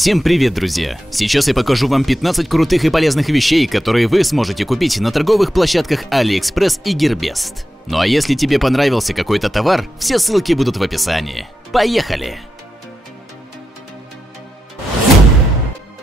Всем привет, друзья! Сейчас я покажу вам 15 крутых и полезных вещей, которые вы сможете купить на торговых площадках AliExpress и Gearbest. Ну а если тебе понравился какой-то товар, все ссылки будут в описании. Поехали!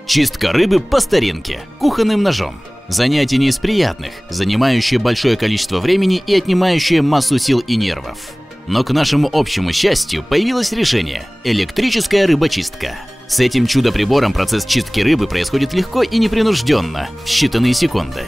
Чистка рыбы по старинке, кухонным ножом. Занятие не из приятных, занимающее большое количество времени и отнимающее массу сил и нервов. Но к нашему общему счастью появилось решение – электрическая рыбочистка. С этим чудо-прибором процесс чистки рыбы происходит легко и непринужденно, в считанные секунды.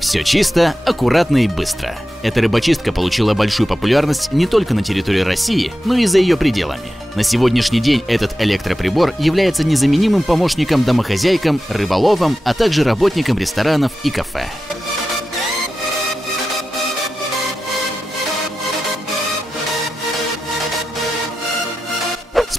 Все чисто, аккуратно и быстро. Эта рыбочистка получила большую популярность не только на территории России, но и за ее пределами. На сегодняшний день этот электроприбор является незаменимым помощником домохозяйкам, рыболовам, а также работникам ресторанов и кафе.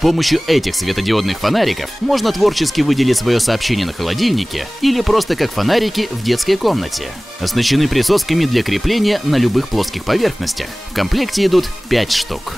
Помощью этих светодиодных фонариков можно творчески выделить свое сообщение на холодильнике или просто как фонарики в детской комнате. Оснащены присосками для крепления на любых плоских поверхностях. В комплекте идут 5 штук.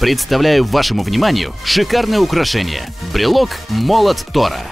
Представляю вашему вниманию шикарное украшение – брелок Молот Тора.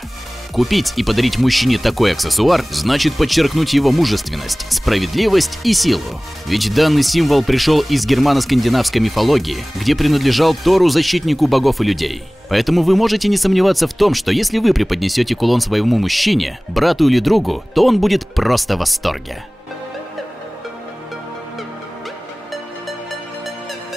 Купить и подарить мужчине такой аксессуар значит подчеркнуть его мужественность, справедливость и силу. Ведь данный символ пришел из германо-скандинавской мифологии, где принадлежал Тору защитнику богов и людей. Поэтому вы можете не сомневаться в том, что если вы преподнесете кулон своему мужчине, брату или другу, то он будет просто в восторге.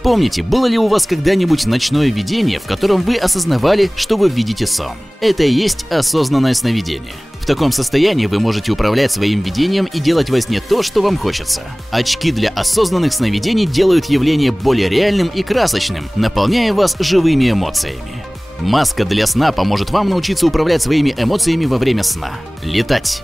Вспомните, было ли у вас когда-нибудь ночное видение, в котором вы осознавали, что вы видите сон? Это и есть осознанное сновидение. В таком состоянии вы можете управлять своим видением и делать во сне то, что вам хочется. Очки для осознанных сновидений делают явление более реальным и красочным, наполняя вас живыми эмоциями. Маска для сна поможет вам научиться управлять своими эмоциями во время сна. Летать,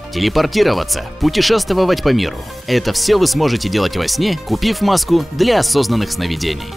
телепортироваться, путешествовать по миру. Это все вы сможете делать во сне, купив маску для осознанных сновидений.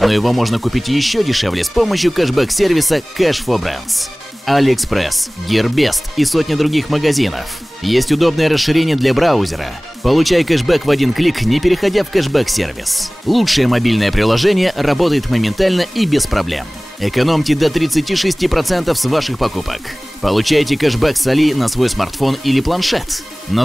Но его можно купить еще дешевле с помощью кэшбэк-сервиса Cash for Brands. AliExpress, Gearbest и сотни других магазинов. Есть удобное расширение для браузера. Получай кэшбэк в один клик, не переходя в кэшбэк-сервис. Лучшее мобильное приложение работает моментально и без проблем. Экономьте до 36% с ваших покупок. Получайте кэшбэк с Али на свой смартфон или планшет. Но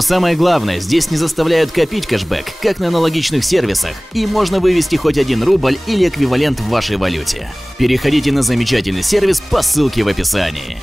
самое главное, здесь не заставляют копить кэшбэк, как на аналогичных сервисах, и можно вывести хоть один рубль или эквивалент в вашей валюте. Переходите на замечательный сервис по ссылке в описании.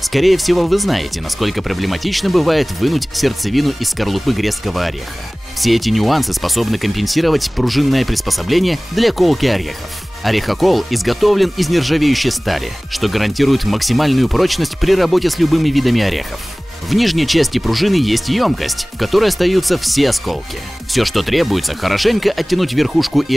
Скорее всего, вы знаете, насколько проблематично бывает вынуть сердцевину из скорлупы грецкого ореха. Все эти нюансы способны компенсировать пружинное приспособление для колки орехов. Орехокол изготовлен из нержавеющей стали, что гарантирует максимальную прочность при работе с любыми видами орехов. В нижней части пружины есть емкость, в которой остаются все осколки. Все, что требуется, хорошенько оттянуть верхушку и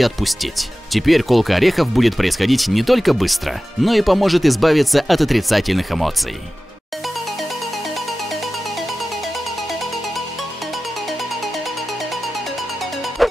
отпустить. Теперь колка орехов будет происходить не только быстро, но и поможет избавиться от отрицательных эмоций.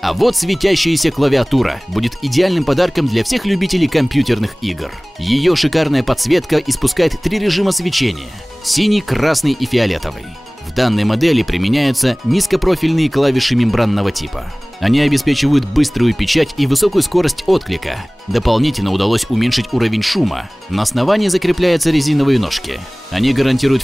А вот светящаяся клавиатура будет идеальным подарком для всех любителей компьютерных игр. Ее шикарная подсветка испускает три режима свечения – синий, красный и фиолетовый. В данной модели применяются низкопрофильные клавиши мембранного типа. Они обеспечивают быструю печать и высокую скорость отклика. Дополнительно удалось уменьшить уровень шума. На основании закрепляются резиновые ножки. Они гарантируют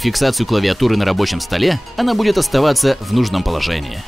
фиксацию клавиатуры на рабочем столе, она будет оставаться в нужном положении.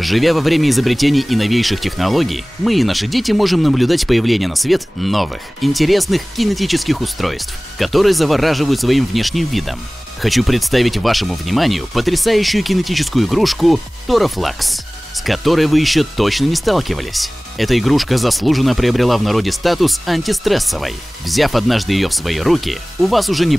Живя во время изобретений и новейших технологий, мы и наши дети можем наблюдать появление на свет новых, интересных кинетических устройств, которые завораживают своим внешним видом. Хочу представить вашему вниманию потрясающую кинетическую игрушку Toroflux, с которой вы еще точно не сталкивались. Эта игрушка заслуженно приобрела в народе статус антистрессовой. Взяв однажды ее в свои руки, у вас уже не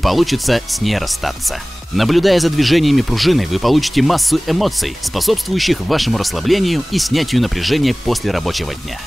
получится с ней расстаться. Наблюдая за движениями пружины, вы получите массу эмоций, способствующих вашему расслаблению и снятию напряжения после рабочего дня.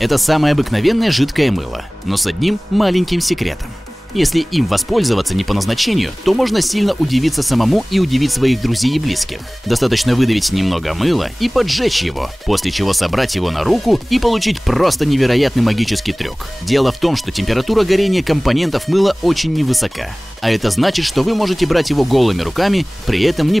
Это самое обыкновенное жидкое мыло, но с одним маленьким секретом. Если им воспользоваться не по назначению, то можно сильно удивиться самому и удивить своих друзей и близких. Достаточно выдавить немного мыла и поджечь его, после чего собрать его на руку и получить просто невероятный магический трюк. Дело в том, что температура горения компонентов мыла очень невысока, а это значит, что вы можете брать его голыми руками, при этом не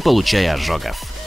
получая ожогов.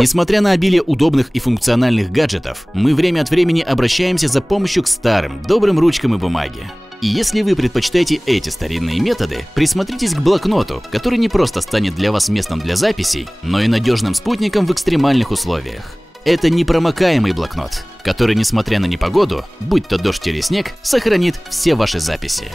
Несмотря на обилие удобных и функциональных гаджетов, мы время от времени обращаемся за помощью к старым, добрым ручкам и бумаге. И если вы предпочитаете эти старинные методы, присмотритесь к блокноту, который не просто станет для вас местом для записей, но и надежным спутником в экстремальных условиях. Это непромокаемый блокнот, который, несмотря на непогоду, будь то дождь или снег, сохранит все ваши записи.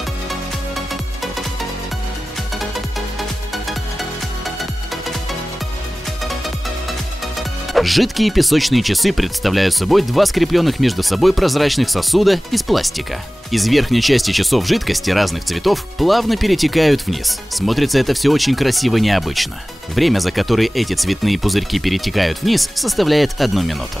Жидкие песочные часы представляют собой два скрепленных между собой прозрачных сосуда из пластика. Из верхней части часов жидкости разных цветов плавно перетекают вниз. Смотрится это все очень красиво необычно. Время, за которое эти цветные пузырьки перетекают вниз, составляет одну минуту.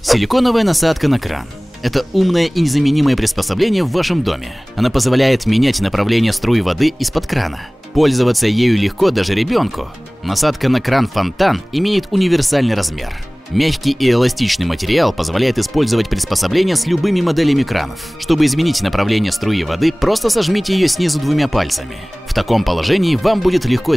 Силиконовая насадка на кран. Это умное и незаменимое приспособление в вашем доме. Она позволяет менять направление струи воды из-под крана. Пользоваться ею легко даже ребенку. Насадка на кран-фонтан имеет универсальный размер. Мягкий и эластичный материал позволяет использовать приспособление с любыми моделями кранов. Чтобы изменить направление струи воды, просто сожмите ее снизу двумя пальцами. В таком положении вам будет легко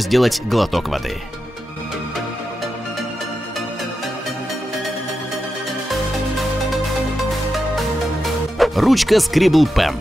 сделать глоток воды. Ручка Scribble Pen.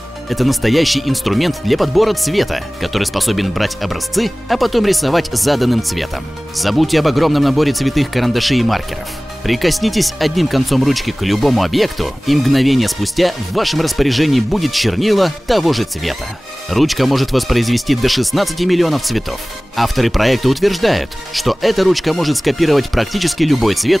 Это настоящий инструмент для подбора цвета, который способен брать образцы, а потом рисовать заданным цветом. Забудьте об огромном наборе цветных карандашей и маркеров. Прикоснитесь одним концом ручки к любому объекту, и мгновение спустя в вашем распоряжении будет чернила того же цвета. Ручка может воспроизвести до 16 миллионов цветов. Авторы проекта утверждают, что эта ручка может скопировать практически любой цвет,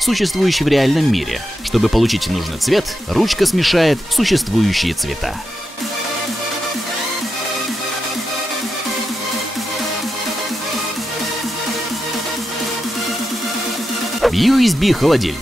существующий в реальном мире. Чтобы получить нужный цвет, ручка смешает существующие цвета. USB холодильник.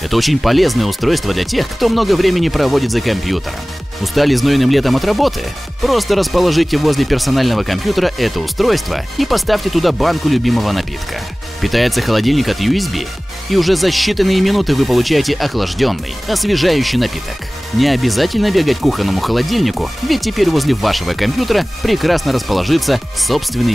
Это очень полезное устройство для тех, кто много времени проводит за компьютером. Устали знойным летом от работы? Просто расположите возле персонального компьютера это устройство и поставьте туда банку любимого напитка. Питается холодильник от USB, и уже за считанные минуты вы получаете охлажденный, освежающий напиток. Не обязательно бегать к кухонному холодильнику, ведь теперь возле вашего компьютера прекрасно расположится собственный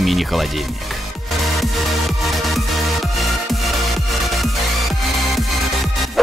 мини-холодильник.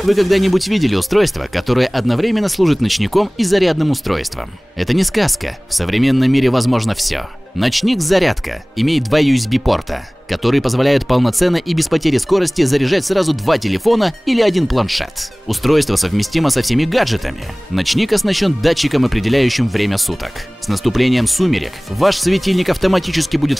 Вы когда-нибудь видели устройство, которое одновременно служит ночником и зарядным устройством? Это не сказка, в современном мире возможно все. Ночник-зарядка имеет два USB-порта, которые позволяют полноценно и без потери скорости заряжать сразу два телефона или один планшет. Устройство совместимо со всеми гаджетами. Ночник оснащен датчиком, определяющим время суток. С наступлением сумерек ваш светильник автоматически будет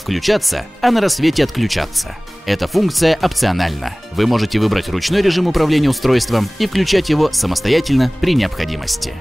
включаться, а на рассвете отключаться. Эта функция опциональна. Вы можете выбрать ручной режим управления устройством и включать его самостоятельно при необходимости.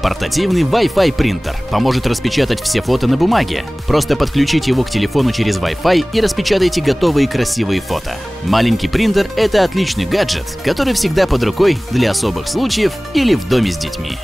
Портативный Wi-Fi принтер поможет распечатать все фото на бумаге. Просто подключите его к телефону через Wi-Fi и распечатайте готовые красивые фото. Маленький принтер – это отличный гаджет, который всегда под рукой для особых случаев или в доме с детьми.